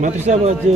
ਮੰਤਰੀ ਸਾਹਿਬ ਅੱਜ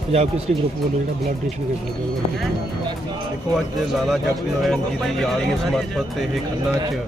ਪੰਜਾਬ ਕੇਸਰੀ ਗਰੁੱਪ ਵੱਲੋਂ ਜਿਹੜਾ ਬਲੱਡ ਡੋਨੇਸ਼ਨ ਕੈਂਪ ਲੱਗਿਆ ਕਹਿਣਾ? ਦੇਖੋ ਅੱਜ ਲਾਲਾ ਜਗਤ ਨਾਰਾਇਣ ਜੀ ਦੀ ਯਾਦ ਨੂੰ ਸਮਰਪਿਤ ਇਹ ਖੰਨਾ 'ਚ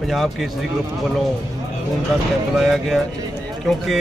ਪੰਜਾਬ ਕੇਸਰੀ ਗਰੁੱਪ ਵੱਲੋਂ ਖੂਨਦਾਨ ਕੈਂਪ ਲਾਇਆ ਗਿਆ ਕਿਉਂਕਿ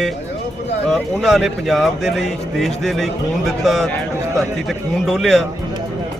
ਉਹਨਾਂ ਨੇ ਪੰਜਾਬ ਦੇ ਲਈ ਦੇਸ਼ ਦੇ ਲਈ ਖੂਨ ਦਿੱਤਾ ਇਸ ਧਰਤੀ ਤੇ ਖੂਨ ਡੋਲਿਆ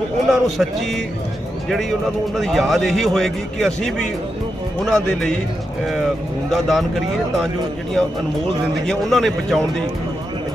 ਉਹਨਾਂ ਨੂੰ ਸੱਚੀ ਜਿਹੜੀ ਉਹਨਾਂ ਨੂੰ ਉਹਨਾਂ ਦੀ ਯਾਦ ਇਹੀ ਹੋਏਗੀ ਕਿ ਅਸੀਂ ਵੀ ਉਹਨਾਂ ਦੇ ਲਈ ਅ, ਖੂਨ ਦਾ ਦਾਨ ਕਰੀਏ ਤਾਂ ਜੋ ਜਿਹੜੀਆਂ ਅਨਮੋਲ ਜ਼ਿੰਦਗੀਆਂ ਉਹਨਾਂ ਨੇ ਬਚਾਉਣ ਦੀ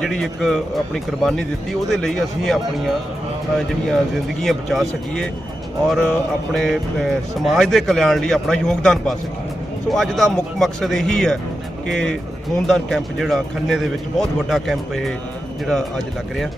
ਜਿਹੜੀ ਇੱਕ ਆਪਣੀ ਕੁਰਬਾਨੀ ਦਿੱਤੀ ਉਹਦੇ ਲਈ ਅਸੀਂ ਆਪਣੀਆਂ ਅ, ਜਿਹੜੀਆਂ ਜ਼ਿੰਦਗੀਆਂ ਬਚਾ ਸਕੀਏ ਔਰ ਆਪਣੇ ਅ, ਸਮਾਜ ਦੇ ਕਲਿਆਣ ਲਈ ਆਪਣਾ ਯੋਗਦਾਨ ਪਾ ਸਕੀਏ ਸੋ ਅੱਜ ਦਾ ਮੁੱਖ ਮਕਸਦ ਇਹੀ ਹੈ ਕਿ ਖੂਨਦਾਨ ਕੈਂਪ ਜਿਹੜਾ ਖੰਨੇ ਦੇ ਵਿੱਚ ਬਹੁਤ ਵੱਡਾ ਕੈਂਪ ਇਹ ਜਿਹੜਾ ਅੱਜ ਲੱਗ ਰਿਹਾ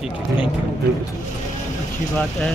ਠੀਕ ਹੈ ਥੈਂਕ ਯੂ अच्छी बात है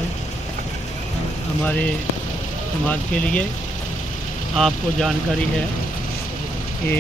हमारे समाज के लिए आपको जानकारी है कि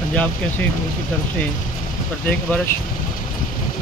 पंजाब कैसे ग्रुप की तरफ़ से प्रत्येक वर्ष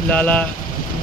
लाला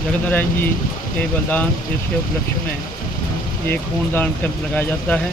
जगत नारायण जी के बलिदान दिवस के उपलक्ष्य में ये खूनदान कैंप लगाया जाता है।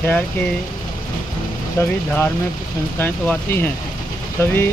शहर के सभी धार्मिक संस्थाएँ तो आती हैं। सभी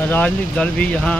राजनीतिक दल भी यहाँ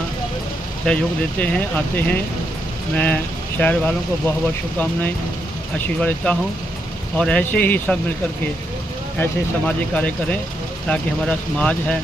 सहयोग देते हैं, आते हैं। मैं शहर वालों को बहुत बहुत शुभकामनाएँ, आशीर्वाद देता हूँ। और ऐसे ही सब मिलकर के ऐसे सामाजिक कार्य करें ताकि हमारा समाज है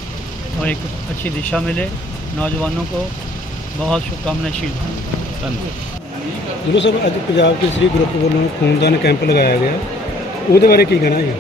और एक अच्छी दिशा मिले नौजवानों को बहुत शुभकामनाएं शील ਧੰਨਵਾਦ ਗੁਰੂ ਸਾਹਿਬ ਅੱਜ ਪੰਜਾਬ ਕੇਸਰੀ ਗਰੁੱਪ ਵੱਲੋਂ ਖੂਨਦਾਨ ਕੈਂਪ ਲਗਾਇਆ ਗਿਆ ਉਹਦੇ ਬਾਰੇ ਕੀ ਕਹਿਣਾ ਜੀ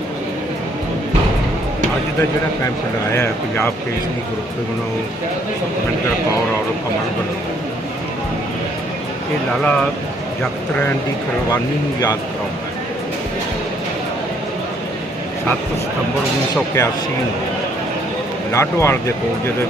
ਅੱਜ ਦਾ ਜਿਹੜਾ ਕੈਂਪ ਲਗਾਇਆ ਹੈ ਪੰਜਾਬ ਕੇਸਰੀ ਗਰੁੱਪ ਦੇ ਵੱਲੋਂ ਸੁਖਮਿੰਦਰ ਕੌਰ ਔਰ ਕਮਲ ਵੱਲੋਂ ਇਹ ਲਾਲਾ ਜਗਤ ਰਾਇਣ ਦੀ ਕੁਰਬਾਨੀ ਨੂੰ ਯਾਦ ਕਰਾਉਂਦਾ ਹੈ 7 ਸਤੰਬਰ 1981 ਨੂੰ ਲਾਡੋਵਾਲ ਦੇ ਕੋਲ ਜਿਹੜੇ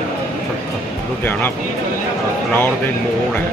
ਲੁਧਿਆਣਾ ਫਲੌਰ ਦੇ ਮੋੜ ਹੈ।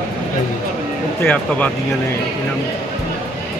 ਉੱਤੇ ਅੱਤਵਾਦੀਆਂ ਨੇ ਇਹਨਾਂ ਨੂੰ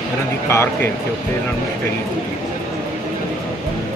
ਇਹਨਾਂ ਦੀ ਕਾਰ ਘੇਰ ਕੇ ਉੱਤੇ ਇਹਨਾਂ ਨੂੰ ਸ਼ਹੀਦ ਕੀਤਾ।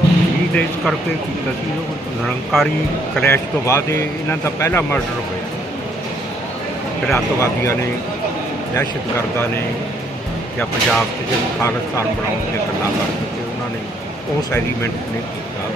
ਸ਼ਹੀਦ ਇਸ ਕਰਕੇ ਕੀਤਾ ਸੀ, ਉਹ ਨਿਰੰਕਾਰੀ ਕਲੈਸ਼ ਤੋਂ ਬਾਅਦ ਇਹ ਇਹਨਾਂ ਦਾ ਪਹਿਲਾ ਮਰਡਰ ਹੋਇਆ। ਫਿਰ ਅੱਤਵਾਦੀਆਂ ਨੇ ਦਹਿਸ਼ਤਗਰਦਾਂ ਨੇ ਜਾਂ ਪੰਜਾਬ 'ਚ ਜਦੋਂ ਖਾਲਿਸਤਾਨ ਬਣਾਉਣ ਦੇ ਗੱਲਾਂ ਕਰ ਦਿੱਤੇ ਉਹਨਾਂ ਨੇ ਉਸ ਐਲੀਮੈਂਟ ਨੇ ਕੀਤਾ।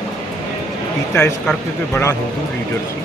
ਕੀਤਾ ਇਸ ਕਰਕੇ ਕਿ ਬੜਾ ਹਿੰਦੂ ਲੀਡਰ ਸੀ।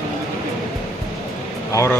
ਔਰ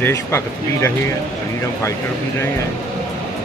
ਦੇਸ਼ ਭਗਤ ਵੀ ਰਹੇ ਹੈ ਫਰੀडम ਫਾਈਟਰ ਵੀ ਰਹੇ ਹੈ।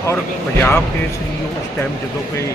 ਔਰ ਪੰਜਾਬ ਦੇ ਸੀ ਉਸ ਟਾਈਮ ਜਦੋਂ ਕਿ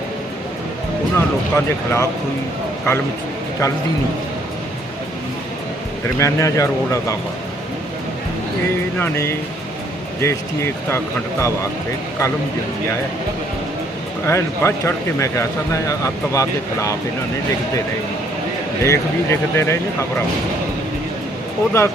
ਉਹਨਾਂ ਲੋਕਾਂ ਦੇ ਖਿਲਾਫ ਕੋਈ ਕਲਮ ਚੱਲਦੀ ਨਹੀਂ। ਦਰਮਿਆਨਾ ਜਿਹਾ ਰੋਲ ਅਦਾ ਇਹ ਇਹਨਾਂ ਨੇ ਦੇਸ਼ ਦੀ ਏਕਤਾ, ਅਖੰਡਤਾ ਵਾਸਤੇ ਕਲਮ ਜਿਹੜੀ ਹੈ ਐਨ ਵੱਧ ਚੜ ਕੇ ਮੈਂ ਕਹਿ ਸਕਦਾ ਅੱਤਵਾਦ ਦੇ ਖਿਲਾਫ ਇਹਨਾਂ ਨੇ ਲਿਖਦੇ ਰਹੇ। ਲੇਖ ਵੀ ਲਿਖਦੇ ਰਹੇ ਨੇ, ਖਬਰਾਂ ਉਹਦਾ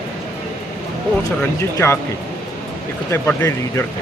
ਉਸ ਰੰਜਿਤ ਚ ਆ ਕੇ ਇੱਕ ਤੇ ਵੱਡੇ ਲੀਡਰ ਤੇ,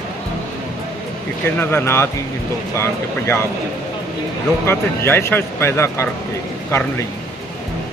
ਇੱਕ ਇਹਨਾਂ ਦਾ ਨਾਂ ਸੀ ਹਿੰਦੁਸਤਾਨ ਕੇ ਪੰਜਾਬ 'ਚ ਲੋਕਾਂ ਤੇ ਜਾਇਸ਼ਾਂ ਪੈਦਾ ਕਰਕੇ, ਕਰਨ ਲਈ।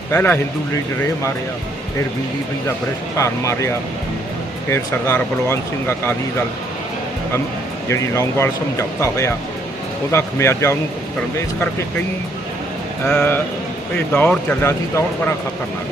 ਪਹਿਲਾ ਹਿੰਦੂ ਲੀਡਰ ਇਹ ਮਾਰਿਆ, ਫਿਰ ਬੀਜੇਪੀ ਦਾ ਬ੍ਰਿਸ਼ਟਾਨ ਮਾਰਿਆ, ਫਿਰ ਸਰਦਾਰ ਬਲਵੰਤ ਸਿੰਘ ਅਕਾਲੀ ਦਲ ਜਿਹੜੀ ਲੌਂਗਵਾਲ ਸਮਝੌਤਾ ਹੋਇਆ। ਉਹਦਾ ਖਮਿਆਜਾ ਉਹਨੂੰ ਭੁਗਤਣ ਦੇ ਇਸ ਕਰਕੇ ਕਈ ਇਹ ਦੌਰ ਚੱਲਿਆ ਸੀ, ਦੌਰ ਬੜਾ ਖਤਰਨਾਕ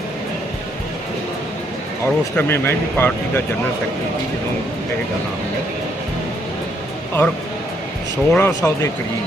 ਔਰ ਉਸ ਸਮੇਂ ਮੈਂ ਵੀ ਪਾਰਟੀ ਦਾ ਜਨਰਲ ਸੈਕਟਰੀ ਸੀ, ਜਦੋਂ ਇਹ ਗੱਲਾਂ ਹੋਈਆਂ। ਔਰ 1600 ਦੇ ਕਰੀਬ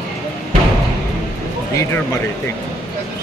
ਲੀਡਰ ਮਰੇ ਤੇ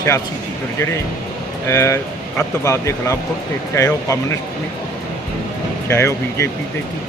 ਸਿਆਸੀ ਲੀਡਰ ਜਿਹੜੇ ਅੱਤਵਾਦ ਦੇ ਖਿਲਾਫ ਖੁੱਤੇ ਚਾਹੇ ਉਹ ਕਮਿਊਨਿਸਟ ਨੇ, ਚਾਹੇ ਉਹ ਬੀਜੇਪੀ ਦੇ ਸੀ।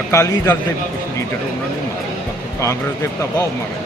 ਅਕਾਲੀ ਦਲ ਦੇ ਵੀ ਕੁਝ ਲੀਡਰ ਉਹਨਾਂ ਨੇ ਮਾਰੇ। ਕਾਂਗਰਸ ਦੇ ਤਾਂ ਬਹੁਤ ਮਾਰੇ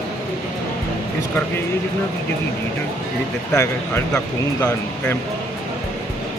ਇਸ ਕਰਕੇ ਇਹ ਜਿਹਨਾਂ ਦੀ ਜਿਹੜੀ ਲੀਡਰ ਇਹ ਦਿੱਤਾ ਹੈ ਅੱਜ ਦਾ ਖੂਨ ਦਾ ਕੈਂਪ,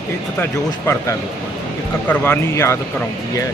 ਇੱਕ ਤਾਂ ਜੋਸ਼ ਭਰਦਾ ਲੋਕਾਂ 'ਚ, ਇੱਕ ਕੁਰਬਾਨੀ ਯਾਦ ਕਰਾਉਂਦੀ ਹੈ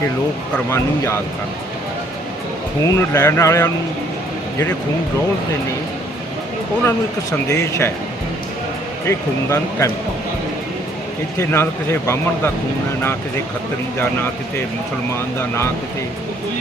ਕਿ ਲੋਕ ਕੁਰਬਾਨੀ ਯਾਦ ਕਰਨ। ਖੂਨ ਲੈਣ ਵਾਲਿਆਂ ਨੂੰ ਜਿਹੜੇ ਖੂਨ ਡੋਲਦੇ ਨੇ, ਉਹਨਾਂ ਨੂੰ ਇੱਕ ਸੰਦੇਸ਼ ਹੈ, ਇਹ ਖੂਨਦਾਨ ਕੈਂਪ। ਇੱਥੇ ਨਾਲ ਕਿਸੇ ਬਾਹਮਣ ਦਾ ਖੂਨ ਨਾ ਕਿਤੇ ਖੱਤਰੀ ਦਾ, ਨਾ ਕਿਤੇ ਮੁਸਲਮਾਨ ਦਾ, ਨਾ ਕਿਤੇ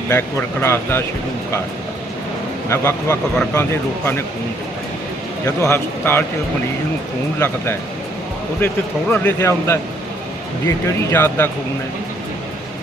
ਬੈਕਵਰਡ ਕਲਾਸ ਦਾ ਸ਼ਡਿਊਲ ਕਾਸਟ ਦਾ ਮੈਂ ਵੱਖ-ਵੱਖ ਵਰਗਾਂ ਦੇ ਲੋਕਾਂ ਨੇ ਖੂਨ ਦਿੱਤਾ। ਜਦੋਂ ਹਸਪਤਾਲ 'ਚ ਮਰੀਜ਼ ਨੂੰ ਖੂਨ ਲੱਗਦਾ ਹੈ, ਉਹਦੇ ਤੇ ਥੋੜਾ ਲਿਖਿਆ ਹੁੰਦਾ ਹੈ ਵੀ ਇਹ ਕਿਹੜੀ ਜਾਤ ਦਾ ਖੂਨ ਹੈ,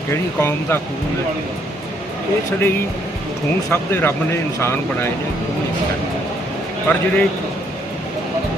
ਕਿਹੜੀ ਕੌਮ ਦਾ ਖੂਨ ਹੈ। ਇਸ ਲਈ ਖੂਨ ਸਭ ਦੇ ਰੱਬ ਨੇ ਇਨਸਾਨ ਬਣਾਏ ਨੇ, ਖੂਨ ਇੱਕ ਪਰ ਜਿਹੜੇ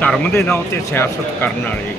ਧਰਮ ਦੇ ਨਾਂ ਤੇ ਸਿਆਸਤ ਕਰਨ ਵਾਲੇ,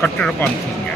ਕੱਟੜਪੰਥੀ ਹੈ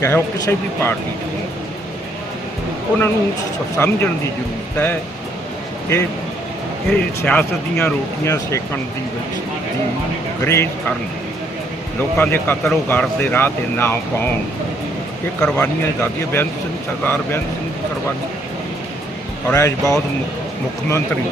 ਚਾਹੇ ਉਹ ਕਿਸੇ ਵੀ ਪਾਰਟੀ ਦੇ ਹੋਣ, ਉਹਨਾਂ ਨੂੰ ਸ- ਸਮਝਣ ਦੀ ਜ਼ਰੂਰਤ ਹੈ ਕਿ ਇਹ ਸਿਆਸਤ ਦੀਆਂ ਰੋਟੀਆਂ ਸੇਕਣ ਦੀ ਵਿੱਚ ਦੀ ਗਰੇਜ ਕਰਨ। ਲੋਕਾਂ ਦੇ ਕਤਲ ਉਹ ਦੇ ਰਾਹ ਤੇ ਨਾ ਪਾਉਣ। ਇਹ ਕੁਰਬਾਨੀਆਂ ਦਾਦੀ ਬੇਅੰਤ ਸਿੰਘ ਸਰਦਾਰ ਬੇਅੰਤ ਸਿੰਘ ਦੀ ਕੁਰਬਾਨੀ। ਔਰ ਐਜ ਬਹੁਤ ਮੁ- ਮੁੱਖ ਮੰਤਰੀ।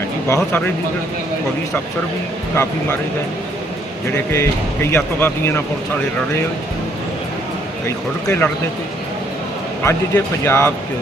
ਹੈ ਜੀ ਬਹੁਤ ਸਾਰੇ ਲੀਡਰ ਪੁਲਿਸ ਅਫਸਰ ਵੀ ਕਾਫੀ ਮਾਰੇ ਗਏ। ਜਿਹੜੇ ਕਿ ਕਈ ਅੱਤਵਾਦੀਆਂ ਨਾਲ ਪੁਲਿਸ ਵਾਲੇ ਰਲੇ ਹੋਏ। ਕਈ ਖੁੱਲ ਕੇ ਲੜਦੇ ਤੇ ਅੱਜ ਜੇ ਪੰਜਾਬ 'ਚ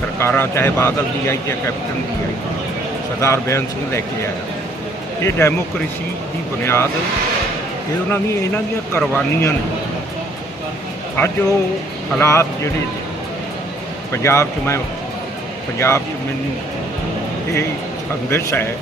ਸਰਕਾਰਾਂ, ਚਾਹੇ ਬਾਦਲ ਦੀ ਆਈ ਜਾਂ ਕੈਪਟਨ ਦੀ ਆਈ, ਸਰਦਾਰ ਬੇਅੰਤ ਸਿੰਘ ਲੈ ਕੇ ਆਇਆ, ਇਹ ਡੈਮੋਕ੍ਰੇਸੀ ਦੀ ਬੁਨਿਆਦ ਇਹ ਉਹਨਾਂ ਦੀ, ਇਹਨਾਂ ਦੀਆਂ ਕੁਰਬਾਨੀਆਂ ਨੇ। ਅੱਜ ਉਹ ਹਾਲਾਤ ਜਿਹੜੇ ਪੰਜਾਬ 'ਚ ਮੈਂ, ਪੰਜਾਬ 'ਚ ਮੈਨੂੰ ਇਹ ਸੰਦੇਸ਼ ਹੈ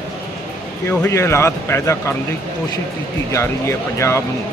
ਕਿ ਉਹ ਜਿਹੇ ਹਾਲਾਤ ਪੈਦਾ ਕਰਨ ਦੀ ਕੋਸ਼ਿਸ਼ ਕੀਤੀ ਜਾ ਰਹੀ ਹੈ ਪੰਜਾਬ ਨੂੰ।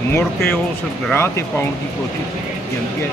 ਮੁੜ ਕੇ ਉਸ ਰਾਹ ਤੇ ਪਾਉਣ ਦੀ ਕੋਸ਼ਿਸ਼ ਕੀਤੀ ਜਾਂਦੀ ਹੈ।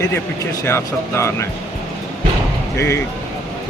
ਇਹਦੇ ਪਿੱਛੇ ਸਿਆਸਤਦਾਨ ਹੈ। ਤੇ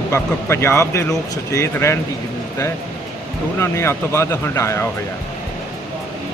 ਬਾਕ ਪੰਜਾਬ ਦੇ ਲੋਕ ਸੁਚੇਤ ਰਹਿਣ ਦੀ ਜ਼ਰੂਰਤ ਹੈ ਕਿ ਉਹਨਾਂ ਨੇ ਅੱਤਵਾਦ ਹਟਾਇਆ ਹੋਇਆ।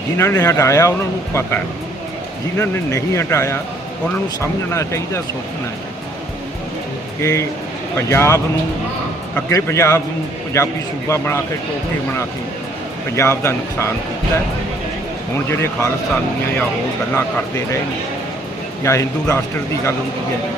ਜਿਨ੍ਹਾਂ ਨੇ ਹਟਾਇਆ, ਉਹਨਾਂ ਨੂੰ ਪਤਾ ਹੈ। ਜਿਨ੍ਹਾਂ ਨੇ ਨਹੀਂ ਹਟਾਇਆ, ਉਹਨਾਂ ਨੂੰ ਸਮਝਣਾ ਚਾਹੀਦਾ, ਸੋਚਣਾ ਚਾਹੀਦਾ। ਕਿ ਪੰਜਾਬ ਨੂੰ, ਅੱਗੇ ਪੰਜਾਬ ਨੂੰ ਪੰਜਾਬੀ ਸੂਬਾ ਬਣਾ ਕੇ, ਟੋਕੇ ਬਣਾ ਕੇ ਪੰਜਾਬ ਦਾ ਨੁਕਸਾਨ ਕੀਤਾ ਹੈ। ਹੁਣ ਜਿਹੜੇ ਖਾਲਿਸਤਾਨੀਆਂ ਜਾਂ ਹੋਰ ਗੱਲਾਂ ਕਰਦੇ ਰਹੇ ਨੇ ਜਾਂ ਹਿੰਦੂ ਰਾਸ਼ਟਰ ਦੀ ਗੱਲ ਹੁੰਦੀ ਹੈ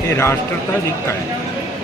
ਇਹ ਰਾਸ਼ਟਰ ਤਾਂ ਇੱਕ ਹੈ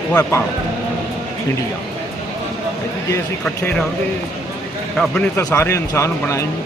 ਉਹ ਹੈ ਭਾਰਤ ਇੰਡੀਆ। ਹੈ ਜੀ, ਜੇ ਅਸੀਂ ਇਕੱਠੇ ਰਹਾਂਗੇ ਰੱਬ ਨੇ ਤਾਂ ਸਾਰੇ ਇਨਸਾਨ ਬਣਾਏ ਨੇ।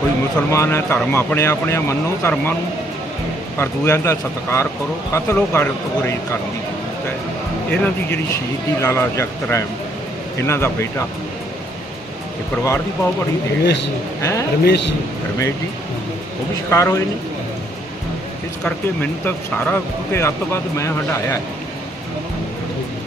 ਕੋਈ ਮੁਸਲਮਾਨ ਹੈ ਧਰਮ ਆਪਣੇ ਆਪਣੇ ਆ, ਮੰਨੋ ਧਰਮਾਂ ਨੂੰ ਪਰ ਦੂਜਿਆਂ ਦਾ ਸਤਿਕਾਰ ਕਰੋ ਕਤਲ ਉਹ ਗਾਰਤ ਗੁਰੇਜ਼ ਕਰਨ ਦੀ ਜ਼ਰੂਰਤ ਹੈ। ਇਹਨਾਂ ਦੀ ਜਿਹੜੀ ਸ਼ਹੀਦੀ ਲਾਲਾ ਜਗਤ ਰਾਮ ਇਹਨਾਂ ਦਾ ਬੇਟਾ ਇਹ ਪਰਿਵਾਰ ਦੀ ਬਹੁਤ ਬੜੀ ਦੇਣ ਰਮੇਸ਼ ਹੈ? ਰਮੇਸ਼ ਜੀ। ਰਮੇਸ਼ ਜੀ ਉਹ ਵੀ ਸ਼ਿਕਾਰ ਹੋਏ ਨੇ। ਇਸ ਕਰਕੇ ਮੈਨੂੰ ਤਾਂ ਸਾਰਾ ਕਿਉਂਕਿ ਅੱਤਵਾਦ ਮੈਂ ਹਟਾਇਆ ਹੈ।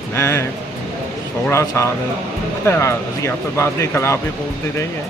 ਮੈਂ 16 ਸਾਲ ਅਸੀਂ ਅੱਤਵਾਦ ਦੇ ਖਿਲਾਫ ਹੀ ਬੋਲਦੇ ਰਹੇ ਹਾਂ।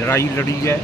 ਲੜਾਈ ਲੜੀ ਹੈ।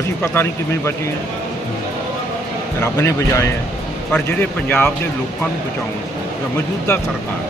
ਅਸੀਂ ਪਤਾ ਨਹੀਂ ਕਿਵੇਂ ਬਚੇ ਹਾਂ। ਰੱਬ ਨੇ ਬਚਾਏ ਹੈ। ਪਰ ਜਿਹੜੇ ਪੰਜਾਬ ਦੇ ਲੋਕਾਂ ਨੂੰ ਬਚਾਉਣ ਜਾਂ ਮੌਜੂਦਾ ਸਰਕਾਰ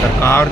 ਸਰਕਾਰ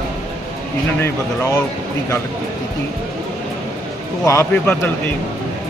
ਇਹਨਾਂ ਨੇ ਬਦਲਾਅ ਦੀ ਗੱਲ ਕੀਤੀ। ਸੀ ਉਹ ਆਪੇ ਬਦਲ ਗਏ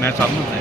ਮੈਂ ਸਮਝਦਾ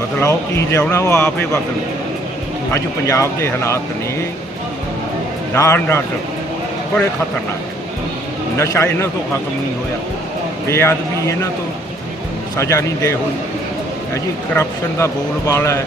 ਬਦਲਾਅ ਕੀ ਲਿਆਉਣਾ ਉਹ ਆਪੇ ਬਦਲ ਗਏ ਅੱਜ ਪੰਜਾਬ ਦੇ ਹਾਲਾਤ ਨੇ ਲਾਣ ਡਾਟ ਬੜੇ ਖਤਰਨਾਕ ਹੈ ਨਸ਼ਾ ਇਹਨਾਂ ਤੋਂ ਖਤਮ ਨਹੀਂ ਹੋਇਆ। ਬੇਅਦਬੀ ਇਹਨਾਂ ਤੋਂ ਸਜ਼ਾ ਨਹੀਂ ਦੇ ਹੋਈ। ਹੈ ਜੀ ਕਰਪਸ਼ਨ ਦਾ ਬੋਲਬਾਲਾ ਹੈ।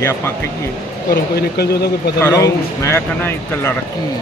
ਜੇ ਆਪਾਂ ਕਹੀਏ। ਘਰੋਂ ਕੋਈ ਨਿਕਲ ਉਹਦਾ ਕੋਈ ਪਤਾ ਨਹੀਂ ਮੈਂ ਕਹਿੰਦਾ ਇੱਕ ਲੜਕੀ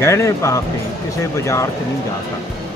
ਗਹਿਣੇ ਪਾ ਕੇ ਕਿਸੇ ਬਾਜ਼ਾਰ 'ਚ ਨਹੀਂ ਜਾ ਸਕਦੀ।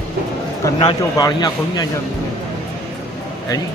ਕੰਨਾਂ 'ਚੋਂ ਵਾਲੀਆਂ ਖੋਹੀਆਂ ਜਾਂਦੀਆਂ ਹੈ ਜੀ?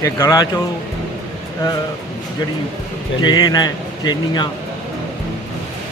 ਤੇ ਗਲਾਂ 'ਚੋਂ ਅਹ, ਜਿਹੜੀ ਚੇਨ। ਹੈ ਚੇਨੀਆਂ।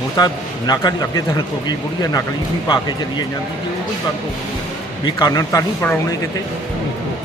ਉਹ ਤਾਂ ਨਕਲ ਅੱਗੇ ਤਾਂ ਕੋਕੀ ਬੁੜੀਆਂ ਨਕਲੀ ਵੀ ਪਾ ਕੇ ਚਲੀਆਂ ਜਾਂਦੀ ਜੀ ਉਹ ਵੀ ਬੰਦ ਹੋ ਗਈ ਵੀ ਕਾਨੂੰਨ ਤਾਂ ਨਹੀਂ ਪੜਾਉਣੇ ਕਿਤੇ।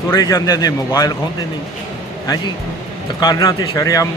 ਤੁਰੇ ਜਾਂਦੇ ਨੇ ਮੋਬਾਈਲ ਖੋਹਦੇ ਨੇ। ਹੈ ਜੀ? ਦੁਕਾਨਾਂ ਤੇ ਸ਼ਰੇਆਮ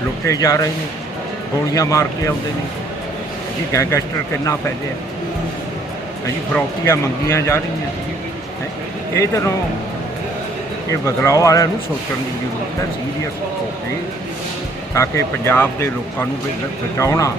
ਲੁੱਟੇ ਜਾ ਰਹੇ ਨੇ ਗੋਲੀਆਂ ਮਾਰ ਕੇ ਆਉਂਦੇ ਨੇ। ਜੀ ਗੈਂਗਸਟਰ ਕਿੰਨਾ ਫੈਲਿਆ। ਹੈ ਜੀ ਫਰੌਤੀਆਂ ਮੰਗੀਆਂ ਜਾ ਰਹੀਆਂ ਹੈਂ। ਇਹ ਤਰ੍ਹਾਂ ਇਹ ਬਦਲਾਅ ਵਾਲਿਆਂ ਨੂੰ ਸੋਚਣ ਦੀ ਜ਼ਰੂਰਤ ਹੈ ਸੀਰੀਅਸ ਹੋ ਕੇ ਤਾਂ ਕਿ ਪੰਜਾਬ ਦੇ ਲੋਕਾਂ ਨੂੰ ਵੀ ਬਚਾਉਣਾ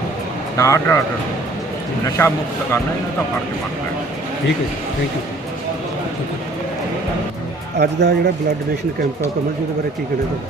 ਡਾਟ ਡਾਟ ਨਸ਼ਾ ਮੁਕਤ ਕਰਨਾ ਇਹਨਾਂ ਦਾ ਫਰਜ਼ ਬਣਦਾ ਹੈ। ਠੀਕ ਹੈ ਥੈਂਕ ਯੂ ਅੱਜ ਦਾ ਜਿਹੜਾ ਬਲੱਡ ਡੋਨੇਸ਼ਨ ਕੈਂਪ ਆ ਕਮਲ ਜੀ ਉਹਦੇ ਬਾਰੇ ਕੀ ਕਹਿਣਾ ਤੁਹਾਡਾ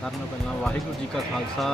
ਸਾਰਿਆਂ ਨਾਲੋਂ ਪਹਿਲਾਂ ਵਾਹਿਗੁਰੂ ਜੀ ਕਾ ਖਾਲਸਾ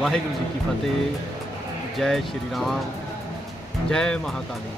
ਵਾਹਿਗੁਰੂ ਜੀ ਕੀ ਫਤਿਹ। ਜੈ ਸ਼੍ਰੀ ਰਾਮ ਜੈ ਮਹਾਕਾਲੀ।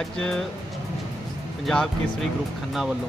ਅੱਜ ਪੰਜਾਬ ਕੇਸਰੀ ਗਰੁੱਪ ਖੰਨਾ ਵੱਲੋਂ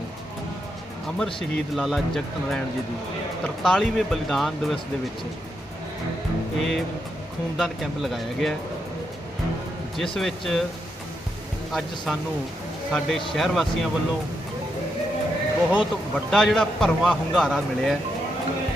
ਅਮਰ ਸ਼ਹੀਦ ਲਾਲਾ ਜਗਤ ਨਾਰਾਇਣ ਜੀ ਦੀ 43ਵੇਂ ਬਲੀਦਾਨ ਦਿਵਸ ਦੇ ਵਿੱਚ ਇਹ ਖੂਨਦਾਨ ਕੈਂਪ ਲਗਾਇਆ ਗਿਆ ਜਿਸ ਵਿੱਚ ਅੱਜ ਸਾਨੂੰ ਸਾਡੇ ਸ਼ਹਿਰ ਵਾਸੀਆਂ ਵੱਲੋਂ ਬਹੁਤ ਵੱਡਾ ਜਿਹੜਾ ਭਰਵਾਂ ਹੁੰਗਾਰਾ ਮਿਲਿਆ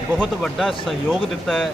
ਬਹੁਤ ਵੱਡਾ ਸਹਿਯੋਗ ਦਿੱਤਾ ਹੈ,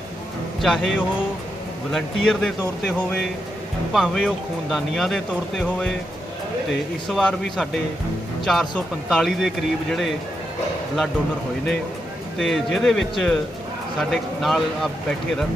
ਚਾਹੇ ਉਹ ਵਲੰਟੀਅਰ ਦੇ ਤੌਰ ਤੇ ਹੋਵੇ, ਭਾਵੇਂ ਉਹ ਖੂਨਦਾਨੀਆਂ ਦੇ ਤੌਰ ਤੇ ਹੋਵੇ ਤੇ ਇਸ ਵਾਰ ਵੀ ਸਾਡੇ 445 ਦੇ ਕਰੀਬ ਜਿਹੜੇ ਬਲੱਡ ਡੋਨਰ ਹੋਏ ਨੇ ਤੇ ਜਿਹਦੇ ਵਿੱਚ ਸਾਡੇ ਨਾਲ ਆ ਬੈਠੇ ਰ-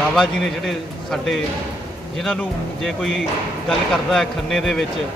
ਬਾਬਾ ਜੀ ਨੇ ਜਿਹੜੇ ਸਾਡੇ, ਜਿਨ੍ਹਾਂ ਨੂੰ ਜੇ ਕੋਈ ਗੱਲ ਕਰਦਾ ਹੈ ਖੰਨੇ ਦੇ ਵਿੱਚ,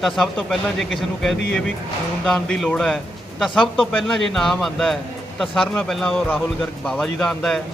ਤਾਂ ਸਭ ਤੋਂ ਪਹਿਲਾਂ ਜੇ ਕਿਸੇ ਨੂੰ ਕਹਿ ਦਈਏ ਵੀ ਖੂਨਦਾਨ ਦੀ ਲੋੜ ਹੈ, ਤਾਂ ਸਭ ਤੋਂ ਪਹਿਲਾਂ ਜੇ ਨਾਮ ਆਂਦਾ ਹੈ, ਤਾਂ ਸਾਰਿਆਂ ਨਾਲੋਂ ਪਹਿਲਾਂ ਉਹ ਰਾਹੁਲ ਗਰਗ ਬਾਬਾ ਜੀ ਦਾ ਆਂਦਾ ਹੈ,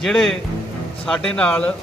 ਜਿਹੜੇ ਸਾਡੇ ਨਾਲ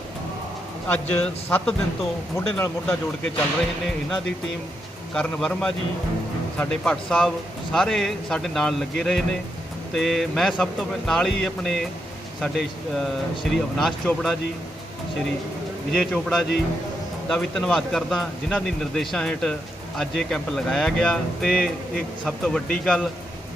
ਅੱਜ 7 ਦਿਨ ਤੋਂ ਮੋਢੇ ਨਾਲ ਮੋਢਾ ਜੋੜ ਕੇ ਚੱਲ ਰਹੇ ਨੇ। ਇਹਨਾਂ ਦੀ ਟੀਮ ਕਰਨ ਵਰਮਾ ਜੀ, ਸਾਡੇ ਭੱਟ ਸਾਹਿਬ, ਸਾਰੇ ਸਾਡੇ ਨਾਲ ਲੱਗੇ ਰਹੇ ਨੇ। ਤੇ ਮੈਂ ਸਭ ਤੋਂ ਨਾਲ ਹੀ ਆਪਣੇ ਸਾਡੇ ਸ਼੍ਰੀ ਅਵਨਾਸ਼ ਚੋਪੜਾ ਜੀ, ਸ਼੍ਰੀ ਵਿਜੇ ਚੋਪੜਾ ਜੀ ਦਾ ਵੀ ਧੰਨਵਾਦ ਕਰਦਾ, ਜਿਨ੍ਹਾਂ ਦੀ ਨਿਰਦੇਸ਼ਾਂ ਹੇਠ ਅੱਜ ਇਹ ਕੈਂਪ ਲਗਾਇਆ ਗਿਆ। ਤੇ ਇੱਕ ਸਭ ਤੋਂ ਵੱਡੀ ਗੱਲ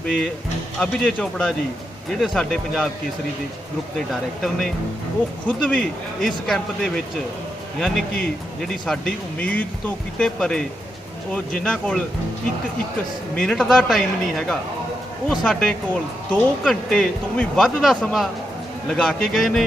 ਵੀ ਅਭਿਜੇ ਚੋਪੜਾ ਜੀ ਜਿਹੜੇ ਸਾਡੇ ਪੰਜਾਬ ਕੇਸਰੀ ਦੇ ਗਰੁੱਪ ਦੇ ਡਾਇਰੈਕਟਰ ਨੇ, ਉਹ ਖੁਦ ਵੀ ਇਸ ਕੈਂਪ ਦੇ ਵਿੱਚ ਯਾਨੀ ਕਿ ਜਿਹੜੀ ਸਾਡੀ ਉਮੀਦ ਤੋਂ ਕਿਤੇ ਪਰੇ ਉਹ ਜਿਨ੍ਹਾਂ ਕੋਲ ਇੱਕ ਇੱਕ ਮਿੰਟ ਦਾ ਟਾਈਮ ਨਹੀਂ ਹੈਗਾ, ਉਹ ਸਾਡੇ ਕੋਲ 2 ਘੰਟੇ ਤੋਂ ਵੀ ਵੱਧ ਦਾ ਸਮਾਂ ਲਗਾ ਕੇ ਗਏ ਨੇ।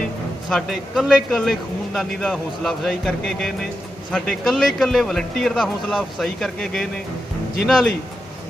ਸਾਡੇ ਕੱਲੇ ਕੱਲੇ ਖੂਨਦਾਨੀ ਦਾ ਹੌਸਲਾ ਅਫਜ਼ਾਈ ਕਰਕੇ ਗਏ ਨੇ। ਸਾਡੇ ਕੱਲੇ ਕੱਲੇ ਵਲੰਟੀਅਰ ਦਾ ਹੌਸਲਾ ਅਫਜ਼ਾਈ ਕਰਕੇ ਗਏ ਨੇ, ਜਿਨ੍ਹਾਂ ਲਈ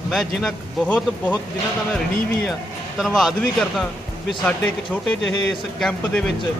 ਮੈਂ ਜਿਨ੍ਹਾਂ ਬਹੁਤ ਬਹੁਤ ਜਿਨ੍ਹਾਂ ਦਾ ਮੈਂ ਰਣੀ ਵੀ ਆ, ਧੰਨਵਾਦ ਵੀ ਕਰਦਾ ਵੀ ਸਾਡੇ ਇੱਕ ਛੋਟੇ ਜਿਹੇ ਇਸ ਕੈਂਪ ਦੇ ਵਿੱਚ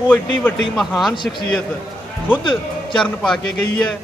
ਉਹ ਏਡੀ ਵੱਡੀ ਮਹਾਨ ਸ਼ਖਸੀਅਤ ਖੁਦ ਚਰਨ ਪਾ ਕੇ ਗਈ ਹੈ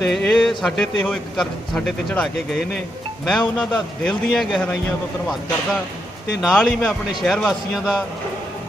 ਤੇ ਇਹ ਸਾਡੇ ਤੇ ਉਹ ਇੱਕ ਕਰਜ਼ ਸਾਡੇ ਤੇ ਚੜਾ ਕੇ ਗਏ ਨੇ। ਮੈਂ ਉਹਨਾਂ ਦਾ ਦਿਲ ਦੀਆਂ ਗਹਿਰਾਈਆਂ ਤੋਂ ਧੰਨਵਾਦ ਕਰਦਾ ਤੇ ਨਾਲ ਹੀ ਮੈਂ ਆਪਣੇ ਸ਼ਹਿਰ ਵਾਸੀਆਂ ਦਾ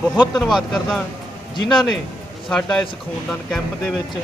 ਬਹੁਤ ਧੰਨਵਾਦ ਕਰਦਾ, ਜਿਨ੍ਹਾਂ ਨੇ ਸਾਡਾ ਇਸ ਖੂਨਦਾਨ ਕੈਂਪ ਦੇ ਵਿੱਚ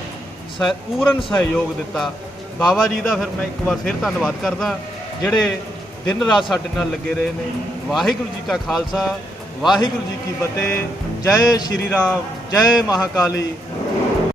ਸ- ਪੂਰਨ ਸਹਿਯੋਗ ਦਿੱਤਾ। ਬਾਬਾ ਜੀ ਦਾ ਫਿਰ ਮੈਂ ਇੱਕ ਵਾਰ ਫਿਰ ਧੰਨਵਾਦ ਕਰਦਾ ਜਿਹੜੇ ਦਿਨ ਰਾਤ ਸਾਡੇ ਨਾਲ ਲੱਗੇ ਰਹੇ ਨੇ। ਵਾਹਿਗੁਰੂ ਜੀ ਕਾ ਖਾਲਸਾ, ਵਾਹਿਗੁਰੂ ਜੀ ਕੀ ਫਤਿਹ। ਜੈ ਸ਼੍ਰੀ ਰਾਮ, ਜੈ ਮਹਾਕਾਲੀ।